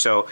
Jesus.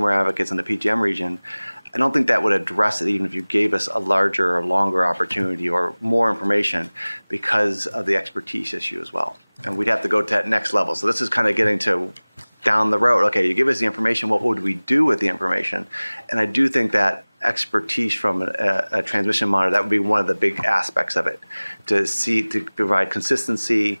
You.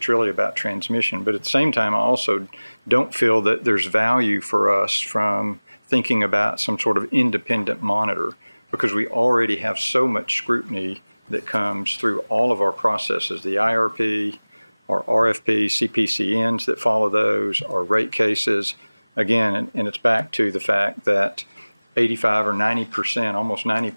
Jesus.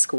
of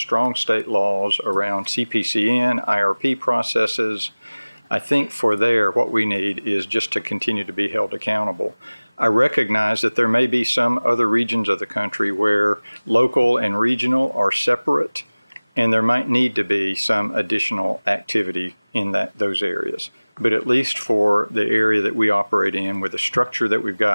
Thank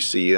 Jesus.